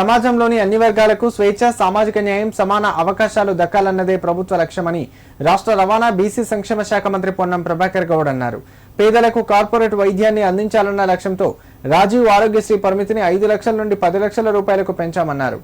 సమాజంలోని అన్ని వర్గాలకు స్వేచ్ఛ సామాజిక న్యాయం సమాన అవకాశాలు దక్కాలన్నదే ప్రభుత్వ లక్ష్యమని రాష్ట్ర రవాణా బీసీ సంక్షేమ శాఖ మంత్రి పొన్నం ప్రభాకర్ గౌడ్ అన్నారు. పేదలకు కార్పొరేట్ వైద్యాన్ని అందించాలన్న లక్ష్యంతో రాజీవ్ ఆరోగ్యశ్రీ పరిమితిని ఐదు లక్షల నుండి పది లక్షల రూపాయలకు పెంచామన్నారు.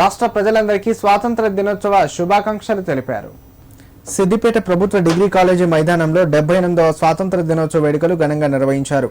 రాష్ట్ర ప్రజలందరికీ స్వాతంత్ర దినోత్సవ శుభాకాంక్షలు తెలిపారు. సిద్దిపేట ప్రభుత్వ డిగ్రీ కాలేజీ మైదానంలో డెబ్బై ఎనిమిదవ స్వాతంత్ర దినోత్సవ వేడుకలు ఘనంగా నిర్వహించారు.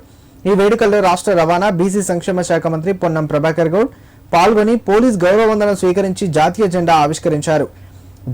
ఈ వేడుకల్లో రాష్ట్ర రవాణా బీసీ సంక్షేమ శాఖ మంత్రి పొన్నం ప్రభాకర్ గౌడ్ పాల్గొని పోలీస్ గౌరవ వందనం స్వీకరించి జాతీయ జెండా ఆవిష్కరించారు.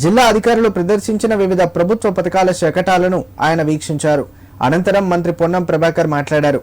జిల్లా అధికారులు ప్రదర్శించిన వివిధ ప్రభుత్వ పథకాల శకటాలను ఆయన వీక్షించారు. అనంతరం మంత్రి పొన్నం ప్రభాకర్ మాట్లాడారు.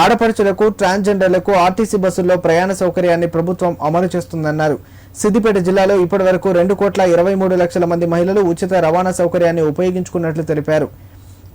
ఆడపడుచులకు ట్రాన్స్జెండర్లకు ఆర్టీసీ బస్సుల్లో ప్రయాణ సౌకర్యాన్ని ప్రభుత్వం అమలు చేస్తుందన్నారు. సిద్దిపేట జిల్లాలో ఇప్పటి వరకు రెండు కోట్ల ఇరవై మూడు లక్షల మంది మహిళలు ఉచిత రవాణా సౌకర్యాన్ని ఉపయోగించుకున్నట్లు తెలిపారు.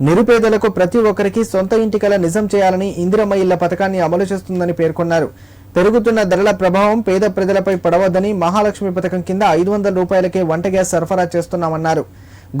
నిరుపేదలకు ప్రతి ఒక్కరికి సొంత ఇంటికల నిజం చేయాలని ఇందిరమ్మ ఇళ్ళ పథకాన్ని అమలు చేస్తుందని పేర్కొన్నారు. పెరుగుతున్న ధరల ప్రభావం పేద ప్రజలపై పడవద్దని మహాలక్ష్మి పథకం కింద ఐదు వందల రూపాయలకే వంట గ్యాస్ సరఫరా చేస్తున్నామన్నారు.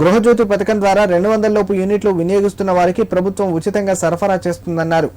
గృహజ్యోతి పథకం ద్వారా రెండు వందల లోపు యూనిట్లు వినియోగిస్తున్న వారికి ప్రభుత్వం ఉచితంగా సరఫరా చేస్తుందన్నారు.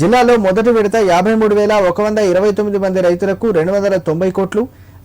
జిల్లాలో మొదటి విడత యాభై మూడు వేల ఒక వంద ఇరవై తొమ్మిది మంది రైతులకు రెండు వందల తొంభై కోట్లు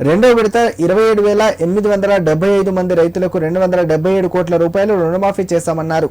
రెండో విడత ఇరవై ఏడు వేల ఎనిమిది వందల డెబ్బై ఐదు మంది రైతులకు రెండు వందల డెబ్బై ఏడు కోట్ల రూపాయలు రుణమాఫీ చేశామన్నారు.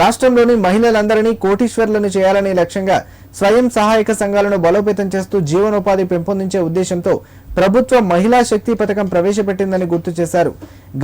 రాష్ట్రంలోని మహిళలందరినీ కోటీశ్వర్లను చేయాలనే లక్ష్యంగా స్వయం సహాయక సంఘాలను బలోపేతం చేస్తూ జీవనోపాధి పెంపొందించే ఉద్దేశంతో ప్రభుత్వ మహిళా శక్తి పథకం ప్రవేశపెట్టిందని గుర్తు చేశారు.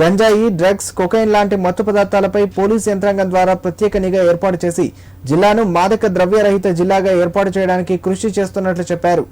గంజాయి డ్రగ్స్ కొకైన్ లాంటి మత్తు పదార్థాలపై పోలీస్ యంత్రాంగం ద్వారా ప్రత్యేక నిఘా ఏర్పాటు చేసి జిల్లాను మాదక ద్రవ్యరహిత జిల్లాగా ఏర్పాటు చేయడానికి కృషి చేస్తున్నట్లు చెప్పారు.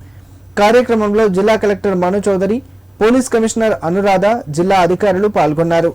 కార్యక్రమంలో జిల్లా collector Manu Chaudhary police commissioner Anuradha జిల్లా అధికారులు పాల్గొన్నారు.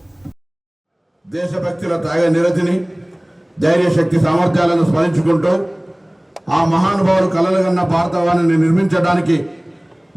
దేశభక్తుల త్యాగ నిరతిని ధైర్యశక్తి సామర్థ్యాలను స్మరించుకుంటూ ఆ మహానుభావులు కలలు కన్న భారతవాణిని నిర్మించడానికి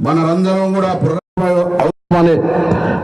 మనందరం కూడా అవసరమని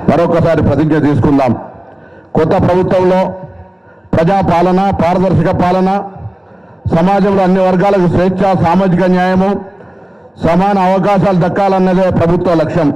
మరొకసారి ప్రతిజ్ఞ తీసుకుందాం. కొత్త ప్రభుత్వంలో ప్రజాపాలన పారదర్శక పాలన సమాజంలో అన్ని వర్గాలకు స్వేచ్ఛ సామాజిక న్యాయము సమాన అవకాశాలు దక్కాలన్నదే ప్రభుత్వ లక్ష్యం.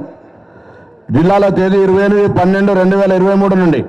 జిల్లాలో తేదీ ఇరవై ఎనిమిది పన్నెండు రెండు వేల ఇరవై మూడు నుండి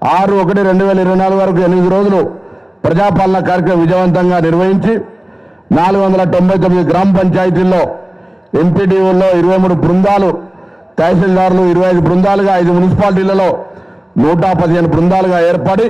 ఆరు ఒకటి రెండు వేల ఇరవై నాలుగు వరకు ఎనిమిది రోజులు ప్రజాపాలన కార్యక్రమం విజయవంతంగా నిర్వహించి నాలుగు వందల తొంభై తొమ్మిది గ్రామ పంచాయతీల్లో ఎంపీడీఓల్లో ఇరవై మూడు బృందాలు తహసీల్దారులు ఇరవై ఐదు బృందాలుగా ఐదు మున్సిపాలిటీలలో నూట పదిహేను బృందాలుగా ఏర్పడి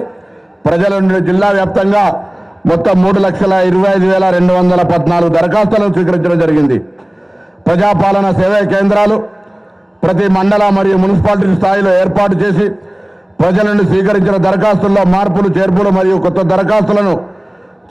ప్రజల నుండి జిల్లా వ్యాప్తంగా మొత్తం మూడు లక్షల ఇరవై ఐదు వేల రెండు వందల పద్నాలుగు దరఖాస్తులను స్వీకరించడం జరిగింది. ప్రజాపాలన సేవా కేంద్రాలు ప్రతి మండల మరియు మున్సిపాలిటీ స్థాయిలో ఏర్పాటు చేసి ప్రజల నుండి స్వీకరించిన దరఖాస్తుల్లో మార్పులు చేర్పులు మరియు కొత్త దరఖాస్తులను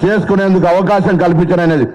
చేసుకునేందుకు అవకాశం కల్పించననేది.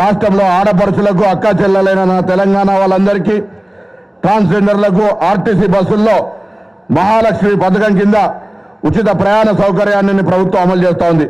రాష్ట్రంలో ఆడపడుచులకు అక్క చెల్లెలైన నా తెలంగాణ వాళ్ళందరికీ ట్రాన్స్జెండర్లకు ఆర్టీసీ బస్సుల్లో మహాలక్ష్మి పథకం కింద ఉచిత ప్రయాణ సౌకర్యాన్ని ప్రభుత్వం అమలు చేస్తోంది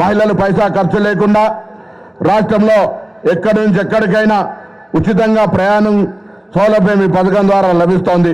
మహిళలు పైసా ఖర్చు లేకుండా రాష్ట్రంలో ఎక్కడి నుంచి ఎక్కడికైనా ఉచితంగా ప్రయాణం సౌలభ్యం ఈ పథకం ద్వారా లభిస్తోంది.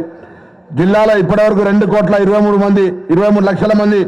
జిల్లాలో ఇప్పటివరకు రెండు కోట్ల ఇరవై మూడు మంది ఇరవై మూడు లక్షల మంది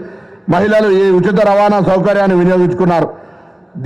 మహిళలు ఈ ఉచిత రవాణా సౌకర్యాన్ని వినియోగించుకున్నారు.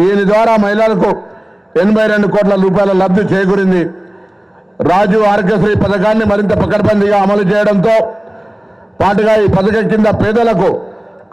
దీని ద్వారా మహిళలకు ఎనభై రెండు కోట్ల రూపాయల లబ్ధి చేకూరింది. రాజు ఆరోగ్యశ్రీ పథకాన్ని మరింత పకడ్బందీగా అమలు చేయడంతో పాటుగా ఈ పథకం కింద పేదలకు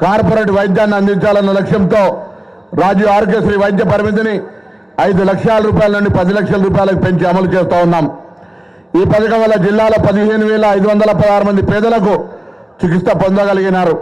కార్పొరేట్ వైద్యాన్ని అందించాలన్న లక్ష్యంతో రాజు ఆరోగ్యశ్రీ వైద్య పరిమితిని ఐదు లక్షల రూపాయల నుండి పది లక్షల రూపాయలకు పెంచి అమలు చేస్తూ ఉన్నాం. ఈ పథకం వల్ల జిల్లాలో పదిహేను వేల ఐదు వందల పదహారు మంది పేదలకు చికిత్స పొందగలిగినారు.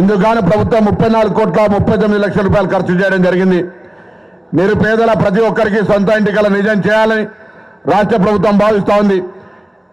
ఇందుకుగాను ప్రభుత్వం ముప్పై నాలుగు కోట్ల ముప్పై తొమ్మిది లక్షల రూపాయలు ఖర్చు చేయడం జరిగింది. నిరుపేదల ప్రతి ఒక్కరికి సొంత ఇంటికల నిజం చేయాలని రాష్ట్ర ప్రభుత్వం భావిస్తూ ఉంది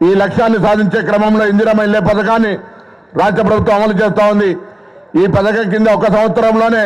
ఈ లక్ష్యాన్ని సాధించే క్రమంలో ఇందిరమ్మ ఇల్లే పథకాన్ని రాష్ట్ర ప్రభుత్వం అమలు చేస్తూ ఉంది ఈ పథకం కింద ఒక సంవత్సరంలోనే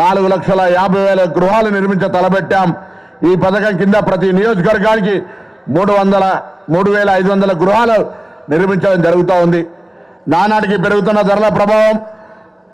నాలుగు లక్షల యాభై వేల గృహాలు నిర్మించ తలబెట్టాం ఈ పథకం కింద ప్రతి నియోజకవర్గానికి మూడు వందల మూడు వేల ఐదు వందల గృహాలు నిర్మించడం జరుగుతూ ఉంది. నానాటికి పెరుగుతున్న ధరల ప్రభావం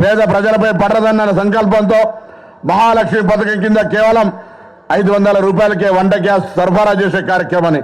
పేద ప్రజలపై పడదన్న సంకల్పంతో మహాలక్ష్మి పథకం కింద కేవలం ఐదు వందల రూపాయలకే వంట గ్యాస్ సరఫరా చేసే కార్యక్రమాన్ని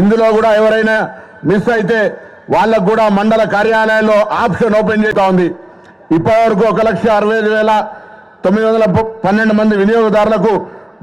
ఇందులో కూడా ఎవరైనా మిస్ అయితే వాళ్ళకు కూడా మండల కార్యాలయంలో ఆప్షన్ ఓపెన్ చేస్తూ ఉంది. ఇప్పటివరకు ఒక లక్ష అరవై ఐదు వేల తొమ్మిది వందల పన్నెండు మంది వినియోగదారులకు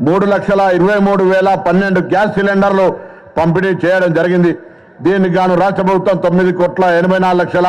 మూడు లక్షల ఇరవై మూడు వేల పన్నెండు గ్యాస్ సిలిండర్లు పంపిణీ చేయడం జరిగింది. దీనికి గాను రాష్ట్ర ప్రభుత్వం తొమ్మిది కోట్ల ఎనభై నాలుగు లక్షల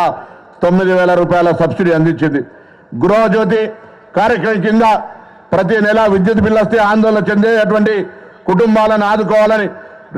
తొమ్మిది వేల రూపాయల సబ్సిడీ అందించింది. గృహజ్యోతి కార్యక్రమం కింద ప్రతి నెల విద్యుత్ బిల్లు వస్తే ఆందోళన చెందేటువంటి కుటుంబాలను ఆదుకోవాలని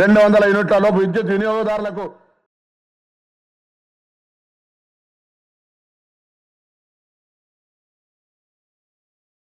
రెండు వందల యూనిట్ల లోపు విద్యుత్ వినియోగదారులకు